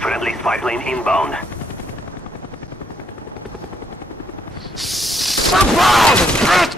Friendly spy plane inbound. Above!